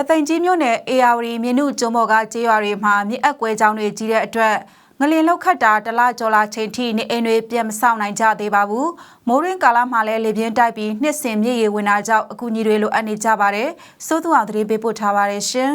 ပသိမ်ကြီးမြို့နယ်အေယာဝတီမြင်းနုကျွန်းပေါ်ကကျေးရွာတွေမှာမြစ်အပ်ကွဲကြောင်းတွေကြီးတဲ့အတွက်ငလင်လောက်ခတ်တာတလားကျော်လာချိန်ထိနေအိမ်တွေပြန်မဆောင်နိုင်ကြသေးပါဘူးမိုးရင်းကာလမှာလည်းလေပြင်းတိုက်ပြီးနှစ်စင်မြစ်ရေဝင်တာကြောင့်အကူအညီတွေလိုအပ်နေကြပါတယ်စိုးသူအောင်သတင်းပေးပို့ထားပါတယ်ရှင်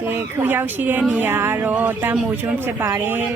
ကဲခုရောက်ရှိတဲ့နေရာကတော့တန်မိုကျွန်းဖြစ်ပါတယ်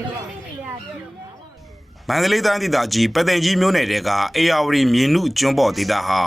မန္တလေးတိုင်းဒေသကြီးပသိမ်ကြီးမြို့နယ်တဲကအေယာဝတီမြင်းနုကျွန်းပေါ်ဒေသဟာ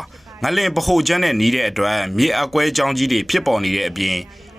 ငလင်ပခုတ်ကျန်းနဲ့နီးတဲ့အတွက်မြေအကွဲကြောင်းကြီးတွေဖြစ်ပေါ်နေတဲ့အပြင်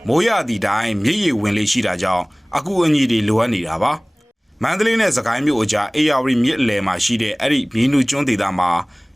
မိုးရသည့်တိုင်းမြစ်ရေဝင်လေရှိတာကြောင့်အကူအညီတွေလိုအပ်နေတာပါမန္တလေးနဲ့စကိုင်းမြို့အကြားအေယာဝတီမြစ်အလယ်မှာရှိတဲ့အဲ့ဒီမြင်းနုကျွန်းဒေသမှာ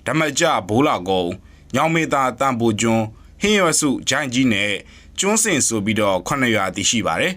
ဓမ္မကြဘိုးလာကုန်းညောင်မေတာတန်ပိုကျွန်းဟင်းရွက်စုဂျိုင်းကြီးနဲ့ကျွန်းစင်ဆိုပြီးတော့ခုနှစ်ရွာတည်ရှိပါတယ်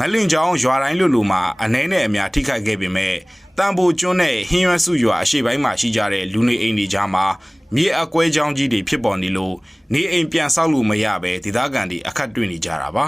ငလင်ချောင်းရွာတိုင်းလူလူမှာအနှဲနဲ့အများထိခိုက်ခဲ့ပေမဲ့တန်ပိုကျွန်းနဲ့ဟင်းရွက်စုရွာအရှိပိုင်းမှာရှိကြတဲ့လူနေအိမ်တွေကြားမှာမြေအကွဲချောင်းကြီးတွေဖြစ်ပေါ်နေလို့နေအိမ်ပြန်ဆောက်လို့မရပဲဒေသခံတွေအခက်တွေ့နေကြတာပါ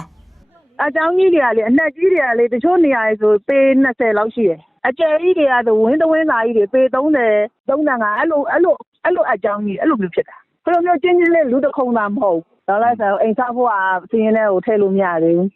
အကြောင်းကြီးတွေကလေအနက်ကြီးတွေကလေတချို့နေရာတွေဆိုပေ20လောက်ရှိတယ်အကျယ်ကြီးတွေကဆိုဝင်းတဝင်းသားကြီးတွေပေ30 35အဲ့လိုအဲ့လိုအဲ့လိုအကြောင်းကြီးအဲ့လိုမျိုးဖြစ်တာခလိုမျိုးချင်းချင်းလေးလူတစ်ခုံသာမဟုတ်ဘူးဒါလိုက်ဆိုအိမ်ဆောက်ဖို့ကစီးရင်လည်းဟိုထည့်လို့မရသေးဘူး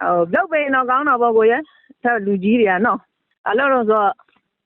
ဟိုလောက်ပင်တော့ကောင်းတော့ပေါ့ကိုရဲ့ဒါလူကြီးတွေကနော်အဲ့လိုတော့ဆို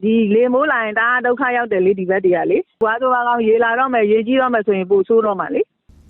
ဒီလေမိုးလာရင်ဒါဒုက္ခရောက်တယ်လေဒီဘက်တွေကလေဘွားဆိုပါကောင်းရေလာတော့မယ်ရေကြီးတော့မယ်ဆိုရင်ပို့ဆိုးတော့မှလေ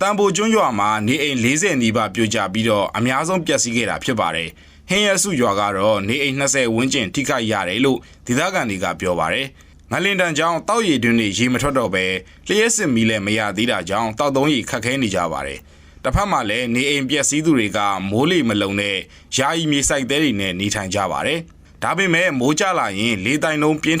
တန်ပိုကျွန်းရွာမှာနေအိမ်40နီးပါးပြိုကျပြီးတော့အများဆုံးပျက်စီးခဲ့တာဖြစ်ပါတယ်ဟင်းရွက်စုရွာကတော့နေအိမ်20ဝန်းကျင်ထိခိုက်ရတယ်လို့ဒေသခံတွေကပြောပါတယ်ငလင်တန်ကြောင့်တောက်ရည်တွင်းတွေရေမထွက်တော့ပဲလျှက်စစ်မီလည်းမရသေးတာကြောင့်တောက်သုံးရည်ခက်ခဲနေကြပါတယ် တစ်ဖက်မှာလည်းနေအိမ်ပျက်စီးသူတွေကမိုးလေမလုံတဲ့ယာယီမြေဆိုင်သေးတွေနဲ့နေထိုင်ကြပါတယ်။ဒါပေမဲ့မိုးကြလာရင်လေတိုင်လုံးပြင်း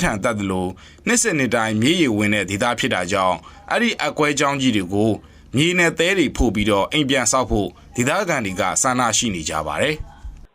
ထန်တတ်တယ်လို့နှစ်စနှစ်တိုင်းမြေရေဝင်တဲ့ဒေသဖြစ်တာကြောင့်အဲ့ဒီအကွဲကြောင်းကြီးတွေကိုမြေနဲ့သဲတွေဖို့ပြီးတော့အိမ်ပြန်ဆောက်ဖို့ဒေသခံတွေကဆန္ဒရှိနေကြပါတယ်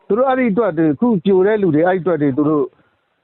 သူတို့အဲ့ဒီအတွက်တွေခုပြိုတဲ့လူတွေအဲ့ဒီအတွက်တွေသူတို့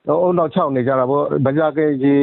တော့အုံတော့ခြောက်နေကြတာပေါ့မကြခင်ရေ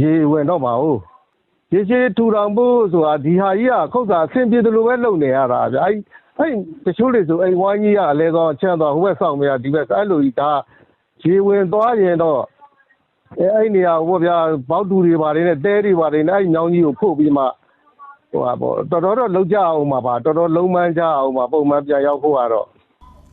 ရေဝင်တော့မှာဟု တ်ရေရှိထူထောင်ဖို့ဆိုတာဒီဟာကြီးကခုတ်တာအဆင်ပြေတယ်လို့ပဲလုပ်နေရတာဗျအဲ့အဲ့တချို့တွေဆိုအိမ်ဝိုင်းကြီးကအလဲကောချမ်းသွားဟိုဘက်ဆောင်မရဒီဘက်အဲ့လိုကြီးဒါရေဝင်သွားရင်တော့အဲအဲ့နေရာဟိုဗျာဘောက်တူတွေပါတယ်နဲ့တဲတွေပါတယ်နဲ့အဲ့ညောင်းကြီးကိုဖို့ပြီးမှဟိုဟာပေါ့တော်တော်တော့လုံးကြအောင်ပါပါတော်တော်လုံးမန်းကြအောင်ပါပုံမှန်ပြန်ရောက်ဖို့ကတော့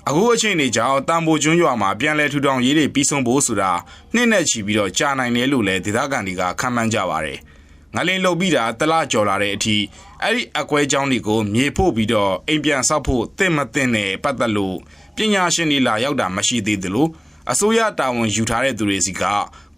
အခုအချိန်နေကြောင်တန်ပိုကျွန်းရွာမှာပြန်လဲထူထောင်ရေးတွေပြီးဆုံးဖို့ဆိုတာနှစ်နဲ့ချီပြီးတော့ကြာနိုင်တယ်လို့လည်းဒေသခံတွေကခံမှန်းကြပါတယ်။ ငလင်းလုတ်ပြီးတာတလားကြော်လာတဲ့အထိအဲ့ဒီအကွဲကြောင်းတွေကိုမြေဖို့ပြီးတော့အိမ်ပြန်ဆောက်ဖို့တင့်မတင်နဲ့ပတ်သက်လို့ပညာရှင်တွေလာရောက်တာမရှိသေးသလိုအစိုးရတာဝန်ယူထားတဲ့သူတွေစီက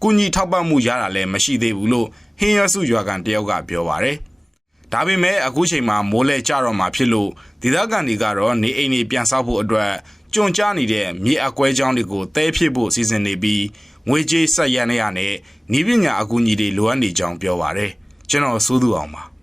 ကုညီထောက်ပံ့မှုရတာလည်းမရှိသေးဘူးလို့ဟင်းရစုရွာကန်တယောက်ကပြောပါတယ်။ဒါပေမဲ့အခုချိန်မှာမိုးလဲကြတော့မှာဖြစ်လို့ဒေသခံတွေကတော့နေအိမ်တွေပြန်ဆောက်ဖို့အတွက်ကြုံကြားနေတဲ့မြေအကွဲချောင်းတွေကိုတဲဖြစ်ဖို့စီစဉ်နေပြီးငွေကြေးဆက်ရန်ရနဲ့နီးပညာအကူအညီတွေလိုအပ်နေကြောင်းပြောပါရယ် ကျွန်တော်စိုးသူအောင်ပါ။